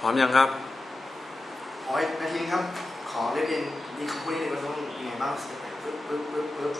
พร้อมยังครับขออีกนาทีนึงครับ ขอเรียนเรียนมีคำพูดนิดนึงว่าต้องยังไงบ้างสเต็ปไหนปึ๊บปึ๊บปึ๊บปึ๊บ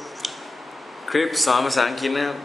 คลิปสอนภาษาอังกฤษนะครับ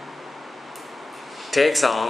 เทคสอง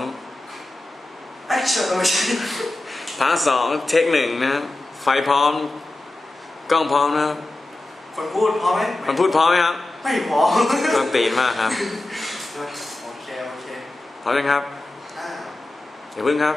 ไอ้เชิญไม่ใช่พาร์ทสองเทคหนึ่งนะครับ ไฟพร้อม กล้องพร้อมนะครับคนพูดพอไหมมันพูดพร้อมไหมครับไม่พอต้องตีนมากครับ โอเคโอเคพร้อมยังครับ อ่าอย่าพึ่งครับ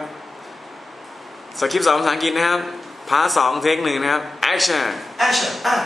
สคริปต์สอนภาษาอังกฤษนะครับพาร์ทสองเทคหนึ่งนะครับ action แอคชั่นอะ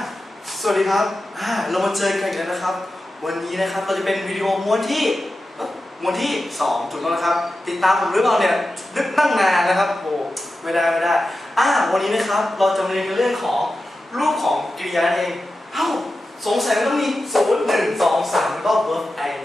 สวัสดีครับอ่าเรามาเจอกันอีกแล้วนะครับ วันนี้นะครับเราจะเป็นวิดีโอม้วนที่เอ้อม้วนที่สองถูกต้องนะครับ ติดตามผมหรือเปล่าเนี่ยนึกตั้งนานนะครับโอ้ไม่ได้ไม่ได้อ่าวันนี้นะครับเราจะมาเรียนกันเรื่องของรูปของกริยานั่นเองเอ้าสงสัยมันต้องมีศูนย์หนึ่งสองสามแล้วก็ verb ing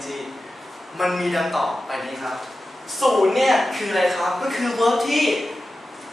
มันมีดังต่อไปนี้ครับศูนย์เนี่ยคืออะไรครับก็คือ verb ที่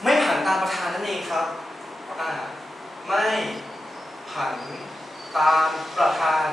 ไม่ผ่านตามประธานนั่นเองครับอ่าไม่ผันตามประธาน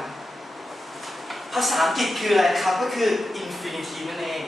ภาษาอังกฤษคืออะไรครับ ก็คือ infinitive นั่นเอง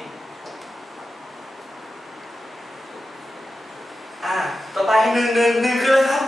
อ่าต่อไปหนึ่งหนึ่งหนึ่งคืออะไรครับ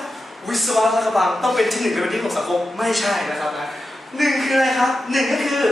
วิศวะรัฐบังต้องเป็นที่หนึ่งในวันที่ของสังคมไม่ใช่นะครับนะหนึ่งคืออะไรครับหนึ่งก็คือ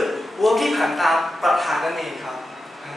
verb ที่ผ่านตามประธานนั่นเองครับอ่า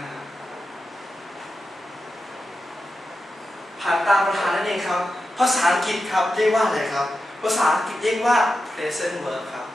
ผ่านตามประธานนั่นเองครับ ภาษาอังกฤษครับเรียกว่าอะไรครับ ภาษาอังกฤษเรียกว่า present verb ครับ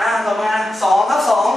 อ่าต่อมาสองครับสอง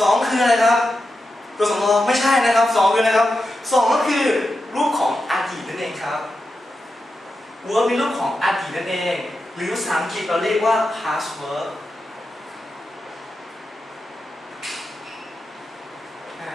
สองคืออะไรครับ ตัวสำรองไม่ใช่นะครับสองคืออะไรครับสองก็คือรูปของอดีตนั่นเองครับเวิร์มีรูปของอดีตนั่นเอง หรือภาษาอังกฤษเราเรียกว่า past verb อ่า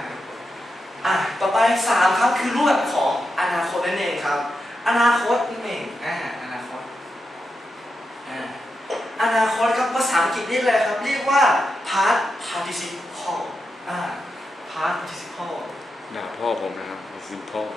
อะต่อไปสามครับคือรูปแบบของอนาคตนั่นเองครับ อนาคตนั่นเองอ่าอนาคตอ่าอนาคตครับภาษาอังกฤษเรียกอะไรครับ เรียกว่า past participle อ่า past participle ด่าพ่อผมนะครับ simple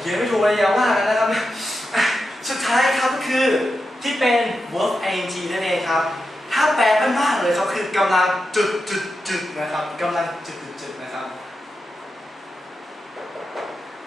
เขียนไม่ถูกเลยอย่าว่ากันนะครับอะสุดท้ายครับก็คือที่เป็น verb ing นั่นเองครับ ถ้าแปลบ้านๆเลยครับคือกำลังจุดจุด จุดนะครับกำลังจุดจุดจุดนะครับ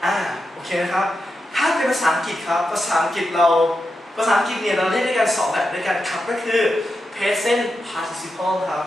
อ่าโอเคนะครับ ถ้าเป็นภาษาอังกฤษครับ ภาษาอังกฤษเราภาษาอังกฤษเนี่ยเราเรียกด้วยกันสองแบบด้วยกันครับก็คือ present participle ครับ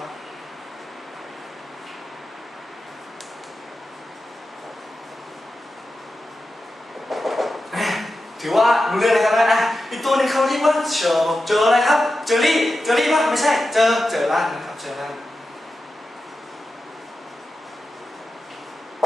ถือว่ารู้เรื่องนะครับนะอะอีกตัวนึงเขาเรียกว่าเจอเจออะไรครับ เจอรี่ เจอรี่ป่ะไม่ใช่ เจอ เจอร่างนะครับ เจอร่าง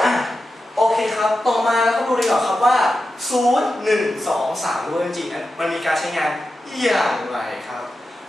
อะ โอเคครับ ต่อมาแล้วก็ดูดีกว่าครับว่า 0 1 2 3ด้วยจริงๆนะมันมีการใช้งานอย่างไรครับ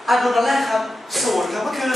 อะดูตอนแรกครับ ศูนย์ครับก็คือ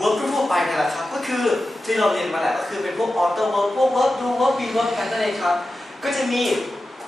verb ทั่วไปนั่นแหละครับ ก็คือที่เราเรียนมาแหละก็คือเป็นพวก auto verb พวก verb do verb be verb กันนั่นเองครับ ก็จะมี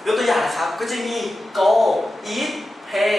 ยกตัวอย่างนะครับ ก็จะมี go eat play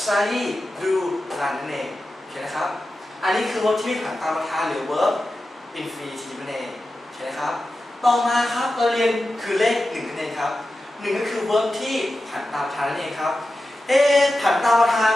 study do run นั่นเองโอเคนะครับ อันนี้คือ verb ที่มีผ่านตามประธานหรือ verb infinitive นั่นเองโอเคนะครับ ต่อมาครับเราเรียนคือเลขหนึ่งครับหนึ่งก็คือ verb ที่ผันตามประธานนั่นเองครับ เอ๊ผันตามประธาน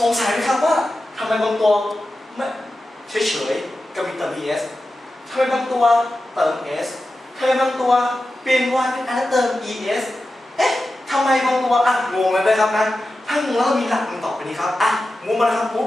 สงสัยไหมครับว่าทำไมบางตัวไม่เฉยๆกับมีเติม es ทำไมบางตัวเติม s ทำไมบางตัวเปลี่ยนวันเป็นอันเติม es เอ๊ะทำไมบางตัวอะงงเลยนะครับนะถ้างงแล้วมีหลักมันต่อไปนี้ครับอะงงมาแล้วครับปุ๊บ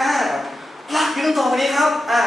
อะหลักมีต้องต่อไปนี้ครับอะ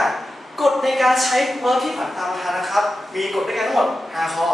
กฎในการใช้ verb ที่ผ่านตามประธานะครับ มีกฎด้วยกันทั้งหมด5ข้อ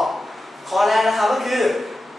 ข้อแรกนะครับก็คือ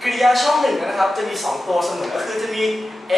กริยาช่องหนึ่งนะครับ จะมี 2 ตัวเสมอ ก็คือจะมี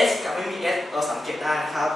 s กับไม่มี s เราสังเกตได้นะครับ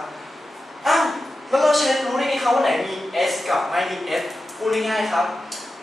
อ้าวแล้วเราจะรู้ได้ไงครับว่าไหนมี s กับไม่มี s พูดง่ายๆครับ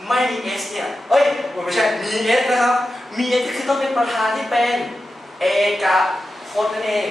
ไม่มี s เนี่ย เอ้ยไม่ใช่ มี s นะครับ มี s ก็คือต้องเป็นประธานที่เป็นเอกพจน์นั่นเอง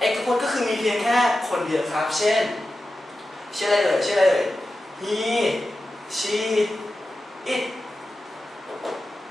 เอกพจน์ก็คือมีเพียงแค่คนเดียวครับ เช่น เช่นอะไรเอ่ยเช่นอะไรเอ่ย he she it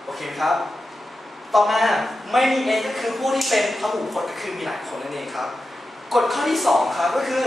โอเคครับ ต่อมาไม่มี s ก็คือผู้ที่เป็นพหูพจน์ก็คือมีหลายคนนั่นเองครับ กฎข้อที่ 2 ครับก็คือ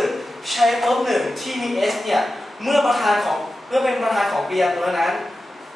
ใช้ verb หนึ่งที่มี s เนี่ยเมื่อประธานของเมื่อเป็นประธานของกริยาตัวนั้น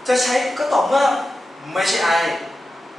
จะใช้ก็ต่อเมื่อไม่ใช่ I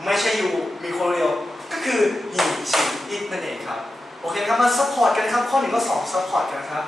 ไม่ใช่ you มีคนเดียวก็คือ he she it นั่นเองครับ โอเคครับมาซัพพอร์ตกันครับ ข้อหนึ่งข้อสองซัพพอร์ตกันครับ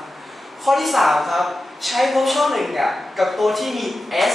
ข้อที่ 3 ครับ ใช้ verb ช่องหนึ่งเนี่ยกับตัวที่มี s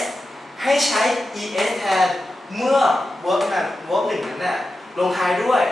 ให้ใช้ es แทนเมื่อ verb นั้น verb หนึ่งนั้นน่ะลงท้ายด้วย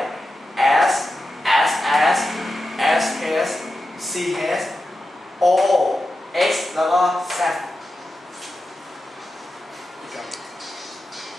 s s s s s c s o x แล้วก็ z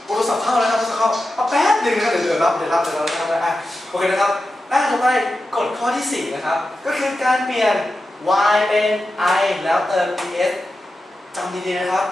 โทรศัพท์เข้าแล้วครับโทรศัพท์เข้าเอาแป๊บหนึ่งนะครับเดี๋ยวเดี๋ยวรับเดี๋ยวรับเดี๋ยวรับเดี๋ยวรับอะโอเคนะครับอะต่อไปกฎข้อที่ 4 นะครับ ก็คือการเปลี่ยน y เป็น i แล้วเติม es จำดีๆนะครับ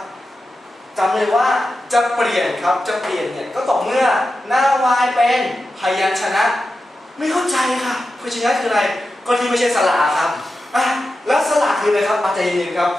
จำเลยว่าจะเปลี่ยนครับจะเปลี่ยนเนี่ยก็ต่อเมื่อหน้า y เป็นพยัญชนะ ไม่เข้าใจค่ะพยัญชนะคืออะไรก็ที่ไม่ใช่สระครับอะแล้วสระคืออะไรครับอาจารย์เย็นครับ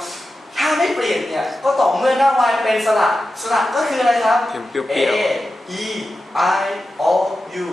ถ้าไม่เปลี่ยนเนี่ยก็ต่อเมื่อหน้า y เป็นสระสระก็คืออะไรครับเค็มเปรี้ยว A E I O U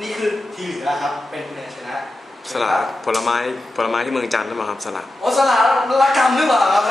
นี่คือที่เหลือครับเป็นพยัญชนะๆ สลัดผลไม้ผลไม้ที่เมืองจันทร์หรือเปล่าครับสลัดโอ้สลาละกรรมหรือเปล่าครับ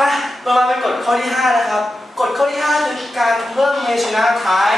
อะต่อมาเป็นกฎข้อที่5นะครับกฎข้อที่5คือการเพิ่มพยัญชนะท้าย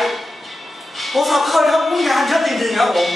โทรศัพท์เข้ายครับมุ่งงานเยอะจริงๆครับผม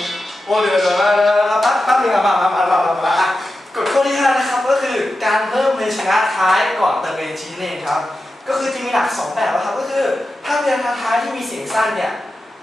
โอ้เดี๋ยวเดี๋ยวเดี๋ยวเดี๋ยวแป๊บแป๊บนึงอะมามามามามามาอะกฎข้อที่5นะครับก็คือการเพิ่มพยัญชนะท้ายก่อนเติมพยัญชนะนั่นเองครับก็คือจะมีหลักสองแบบนะครับก็คือถ้าพยัญชนะท้ายที่มีเสียงสั้นเนี่ย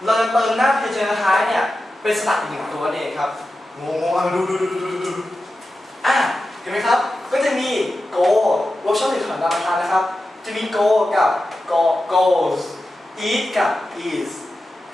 เราเติมหน้าพยัญชนะท้ายเนี่ยเป็นสระอีกหนึ่งตัวนั่นเองครับ งงงๆอะดูดูดูดูดูดูอะเห็นไหมครับ ก็จะมี go เร์กช็อปหนึ่งของดาวอังคารนะครับ จะมี go กับ go goes eat กับ eats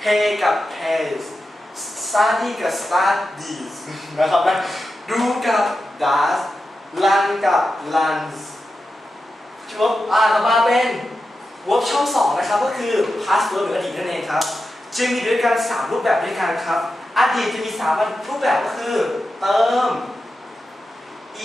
pay กับ pays study กับ studies นะครับนะดูกับ does run กับ runs จบอ่าต่อมาเป็น verb ช่องสองนะครับ ก็คือ past verb หรืออดีตนั่นเองครับจึงมีด้วยกันสามรูปแบบด้วยกันครับ อดีตจะมีสามรูปแบบก็คือ เติม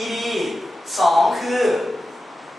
ed สองคือ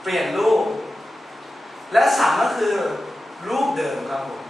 เปลี่ยนรูป และสามก็คือ รูปเดิมครับผม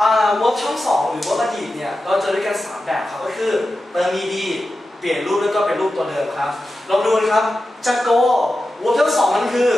อ่า verb ช่องสองหรือ verb อดีตเนี่ยเราเจอด้วยกันสามแบบครับก็คือ เติม ed เปลี่ยนรูปแล้วก็เป็นรูปตัวเดิมครับลองดูนะครับจะ go verb ช่องสองมันคือ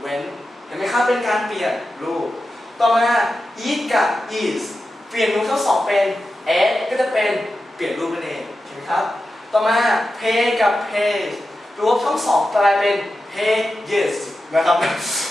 เว้นเห็นไหมครับเป็นการเปลี่ยนรูป ต่อมา eat กับ is เปลี่ยนรูปทั้งสองเป็น s ก็จะเป็นเปลี่ยนรูปนั่นเองใช่ไหมครับ ต่อมา pay กับ pay รวมทั้งสองกลายเป็น pay yes นะครับ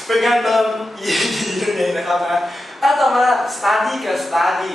เป็นการเติม ed นั่นเองนะครับนะถ้าต่อมา study กับ study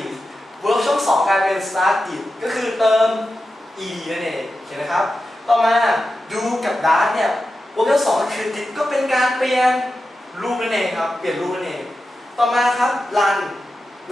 เวิร์กช่องสองกลายเป็น study ก็คือเติม e นั่นเองเห็นไหมครับ ต่อมาดูกับ dart เนี่ยเวิร์กช่องสองก็คือ did ก็เป็นการเปลี่ยนรูปนั่นเองครับ เปลี่ยนรูปนั่นเอง ต่อมาครับ run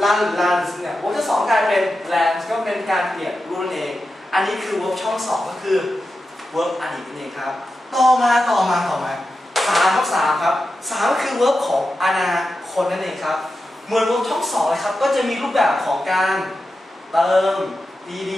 run runs เนี่ยเวิร์กช่สองกลายเป็น lands ก็เป็นการเปลี่ยนรูปนั่นเอง อันนี้คือ verb ช่องสองก็คือ verb อดีตนั่นเองครับ ต่อมาต่อมาต่อมาสามครับสามครับสามก็คือ verb ของอนาคตนั่นเองครับ เหมือน verb ช่องสองเลยครับ ก็จะมีรูปแบบของการเติม ed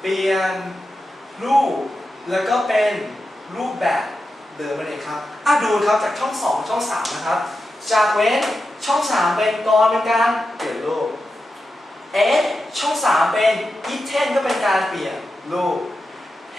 เปลี่ยนรูป แล้วก็เป็นรูปแบบเดิมนั่นเองครับอะดูครับจากช่องสองช่องสามนะครับ จากเว้น ช่องสามเป็นกรเป็นการเปลี่ยนรูปเอสช่องสามเป็นอีเทนก็เป็นการเปลี่ยนรูป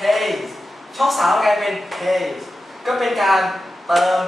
Haze ช่องสามกลายเป็น Haze ก็เป็นการเติม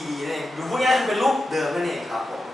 e นั่นเองหรือพูดง่ายๆคือเป็นรูปเดิมนั่นเองครับผม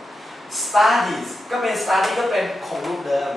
studies ก็เป็น study ก็เป็นคงรูปเดิม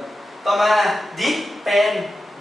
ต่อมา did เป็น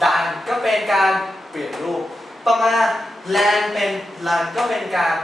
ดันก็เป็นการเปลี่ยนรูป ต่อมา land เป็น run ก็เป็นการ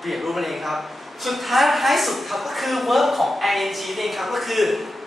เปลี่ยนรูปนั่นเองครับ สุดท้ายท้ายสุดครับก็คือ verb ของ ing นั่นเองครับก็คือ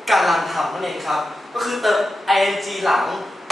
การลังทำนั่นเองครับ ก็คือเติม ing หลัง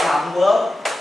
หลัง verb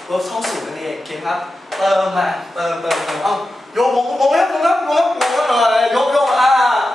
verb ช่องสูงนั่นเองโอเคครับเติมมาเติมเติมเติมเอ้าโยกงงงงครับงงครับงงครับงงครับอะไรยกโยกอ่า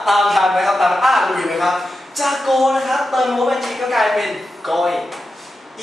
ตามทันไหมครับตามอ่าลุยนะครับ จาก go นะครับเติม verb ing ก็กลายเป็น going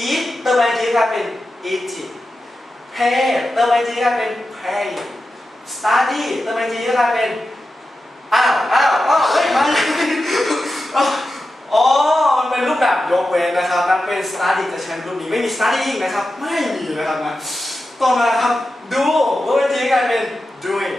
eat เติม ing กลายเป็น eating pay เติม ing กลายเป็น paying study เติม ing กลายเป็น อ้าวอ้าวเฮ้ยมาอ๋อ มันเป็นรูปแบบยกเว้นนะครับมันเป็น study จะใช้รูปนี้ไม่มี studying นะครับ ไม่มีนะครับนะ ต่อมาครับ do ว่าเป็นจีกลายเป็น doing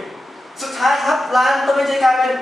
สุดท้ายครับ run ต้องเป็นจีกลายเป็น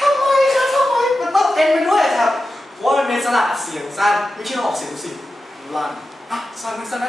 ทำไมครับทำไมมันต้องเอ็นไปด้วยครับเพราะมันเป็นสระเสียงสั้นไม่ใช่ออกเสียงสิ run อะสั้นไหมสั้นไหม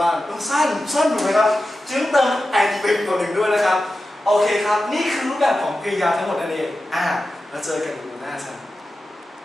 run ต้องสั้นสั้นถูกไหมครับจึงเติม and เป็นตัวหนึ่งด้วยนะครับ โอเคครับ นี่คือรูปแบบของกริยาทั้งหมดนั่นเอง อ่า แล้วเจอกันในวันหน้าครับ